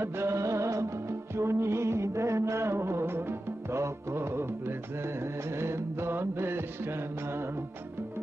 آدم جنیده نو تا قفل زندان بشکنم.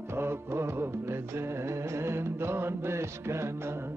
تا قفل زندان بشکنم.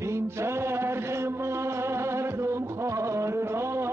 این چرخ مردم خار را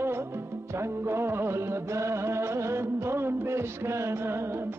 چنگال دندان بشکنم.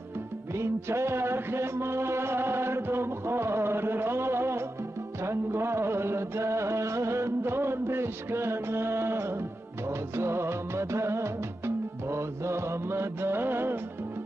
این چرخ مردم خار چنگال دندان بشکنم. باز آمدم باز آمدم.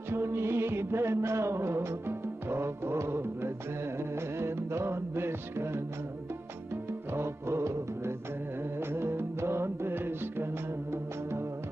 چونیده نو تا قبر زندان بشکنم. تا قبر زندان بشکنم.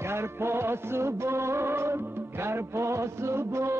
گر پاسبان گر پاسبان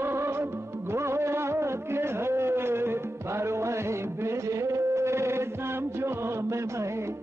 می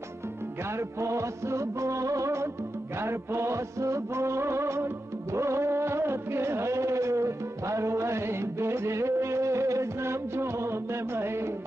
گر پاسبان گر پاسبان گوید که هی بر وی بریزم جام می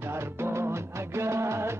دربان اگر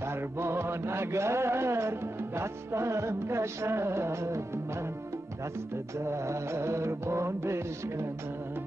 دربان اگر دستم کشد من دست دربان بشکنم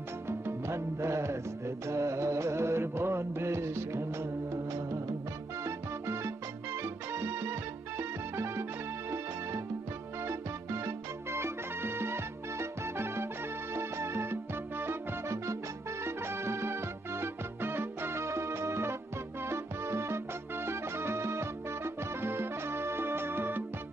من دست دربان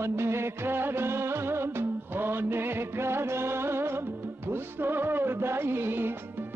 خانه کرم خانه کرم بستردهی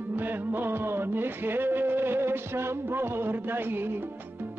مهمان خیشم بردهی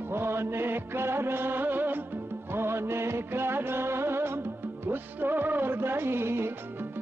خانه کرم خانه کرم گستردهی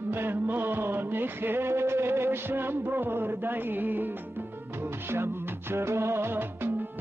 مهمان خیشم بردهی گوشم چرا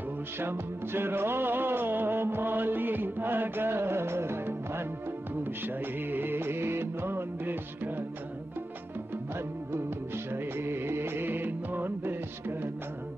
گوشم چرا مالی اگر گوشه نان بشکنم من گوشه نان بشکنم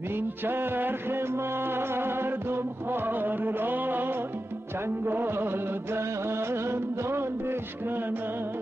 وین چرخ مردم خار را چنگال دندان بشکنم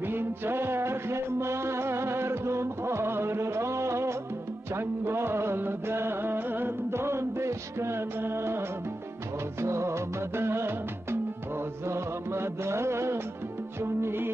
وین چرخ مردم خار را چنگال دندان بشکنم باز آمدم باز آمدم چونیده